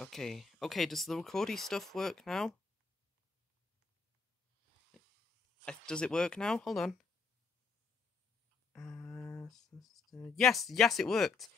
Okay, okay, does the recordy stuff work now? Uh, Does it work now? Hold on. Uh, yes, yes, it worked.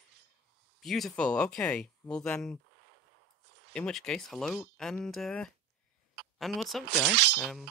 Beautiful. Okay, well then, in which case, hello and uh, and what's up, guys? Um,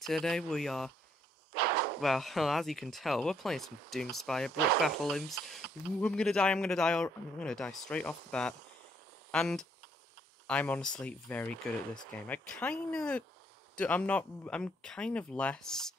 today we are, well, as you can tell, we're playing some Doomspire Brick Battle. Ooh, I'm gonna die. I'm gonna die. I'm gonna die straight off the bat. And I'm honestly very good at this game. I kind of, I'm not. I'm kind of less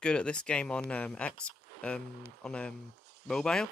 good at this game on um X, um on um mobile.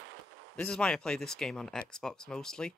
This is why I play this game on Xbox mostly.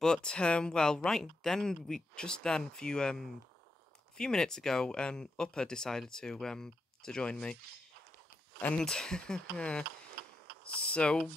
But um, well, right then we just then a few um, a few minutes ago, um, Upper decided to um to join me, and so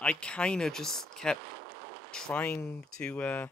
I kind of just kept trying to. Uh,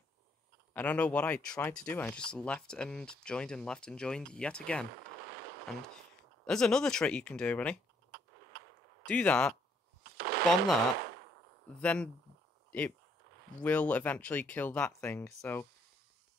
I don't know what I tried to do. I just left and joined and left and joined yet again. And there's another trick you can do. Ready? Do that. Bomb that. Then it will eventually kill that thing. So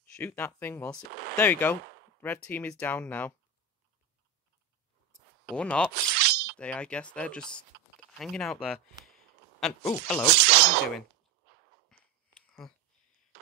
shoot that thing whilst it... There you go. Red team is down now. Or not. They, I guess they're just hanging out there. And oh, hello. What are you doing?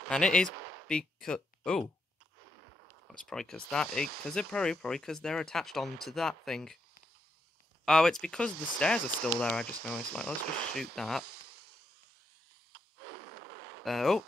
And it is because oh, it's probably because that because it probably probably because they're attached onto that thing. Oh, it's because the stairs are still there. I just noticed. Like, let's just shoot that. Oh,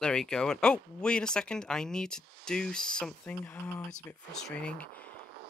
there you go. And oh, wait a second. I need to do something. Oh, it's a bit frustrating.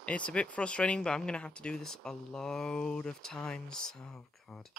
It's a bit frustrating, but I'm gonna have to do this a load of times. Oh god.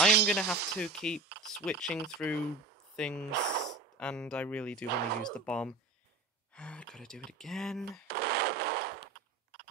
I am gonna have to keep switching through things, and I really do want to use the bomb. Gotta do it again.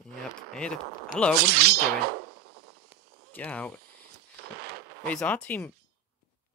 Yep. The- Hello, what are you doing? Get out. Wait, is our team...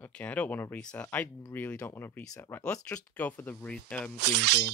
Okay, I don't want to reset. I really don't want to reset. Right, let's just go for the re um, green team.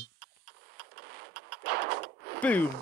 Boom!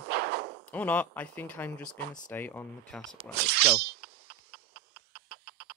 Or not, I think I'm just going to stay on the castle. Right, let's go.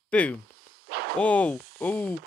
Boom! Oh, oh!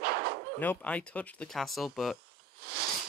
Nope, I touched the castle, but...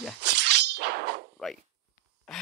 Yeah. Right.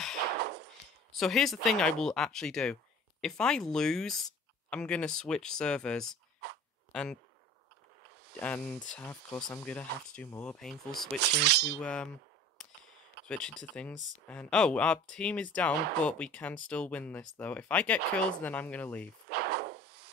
So here's the thing I will actually do. If I lose, I'm gonna switch servers, and and of course I'm gonna have to do more painful switching to um switching to things. And oh, our team is down, but we can still win this though. If I get killed, then I'm gonna leave.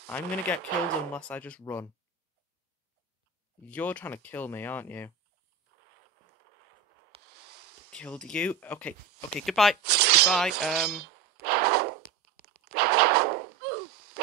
I'm gonna get killed unless I just run. You're trying to kill me, aren't you? Killed you. Okay. Okay. Goodbye. Goodbye. Um.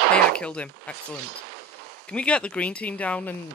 Hey, I killed him. Excellent. Can we get the green team down and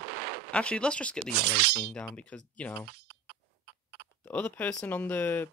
actually let's just get the yellow team down because you know the other person on the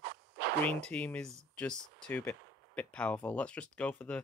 green team is just too bit bit powerful. Let's just go for the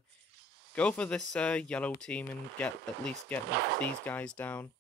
go for this uh, yellow team and get at least get these guys down.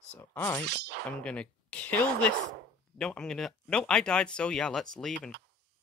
So I am gonna kill this. No, I'm gonna. No, I died. So yeah, let's leave and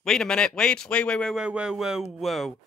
wait a minute. Wait, wait, wait, wait, wait, whoa, whoa, whoa.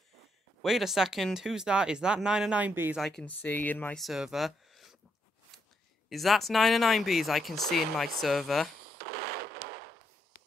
Wait a second. Who's that? Is that 909Bs I can see in my server? Is that 909Bs I can see in my server?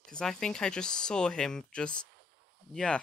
Because I think I just saw him just. Yeah.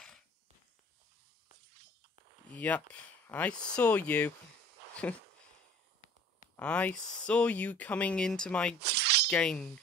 Yep. I saw you. I saw you coming into my game.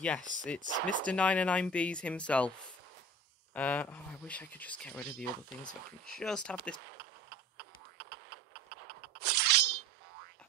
Yes, it's Mr. 909Bs himself. Uh, oh, I wish I could just get rid of the other things. I could just have this.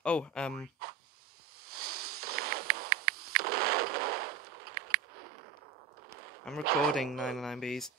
Oh, um. I'm recording 909Bs.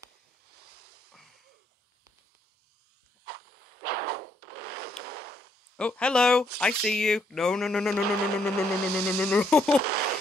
Oh, hello! I see you! No, no, no, no, no, no, no, no, no, no, no, no, no, no, no, no.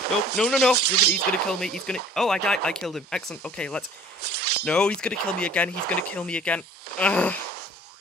No, no, no, no. He's gonna, he's gonna kill me. He's gonna. Oh, I died. I killed him. Excellent. Okay, let's. No, he's gonna kill me again. He's gonna kill me again. Ugh.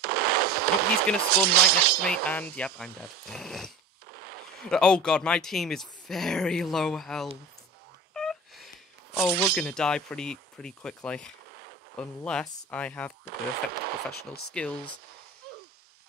Oh, he's gonna spawn right next to me, and yep, I'm dead. Oh god, my team is very low health. Oh, we're gonna die pretty, pretty quickly, unless I have the perfect professional skills.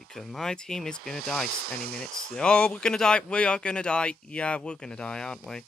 Because my team is gonna die any minute. Oh, we're gonna die. We are gonna die. Yeah, we're gonna die, aren't we?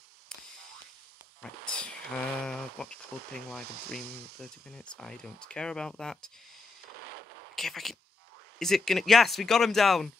Right. Uh, watch Coldping live in stream 30 minutes. I don't care about that. Okay, if I can. Is it gonna. Yes, we got him down!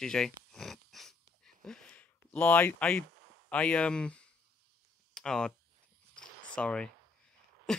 GG. Lie. I. I, um. Oh. Sorry.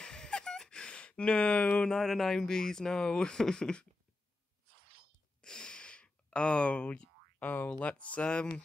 no, 99 bees, no. oh. Oh, let's, um.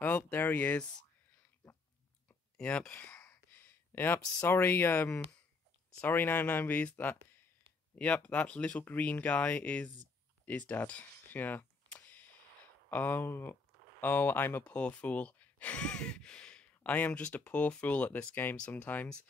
Oh, there he is. Yep. Yep, sorry, um. Sorry, 99 bees, that. Yep, that little green guy is. is dead. Yeah. Oh. Oh, I'm a poor fool. I am just a poor fool at this game sometimes.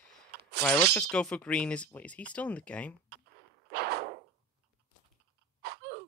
Right, let's just go for green. Is wait, is he still in the game?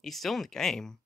He's still in the game.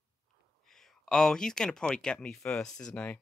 Oh, he's gonna probably get me first, isn't he?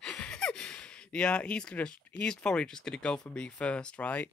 yeah, he's gonna. He's probably just gonna go for me first, right?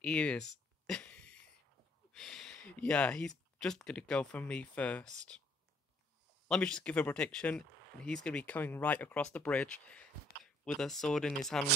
He is. yeah, he's just gonna go for me first. Let me just give a protection. And he's gonna be coming right across the bridge with a sword in his hand.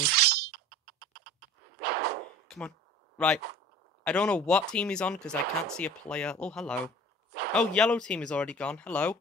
Come on. Right. I don't know what team he's on because I can't see a player. Oh, hello. Oh, yellow team is already gone. Hello.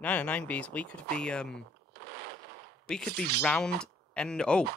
99 Bs. We could be, um... We could be round and... Oh.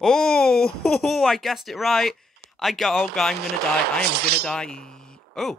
Oh! I guessed it right. I got... Oh, God, I'm gonna die. I am gonna die. Oh.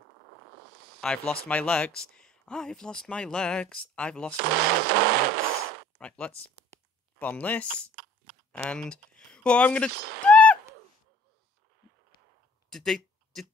I've lost my legs. I've lost my legs. I've lost my legs. Right, let's bomb this. And... Oh, I'm gonna... Did they... Did,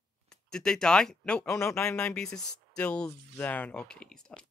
did they die? No, oh no, 99 Bees is still there. Okay, he's dead.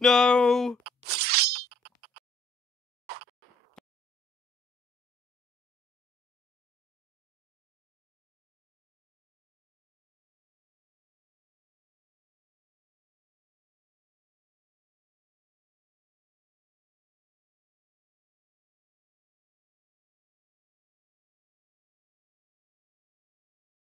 no!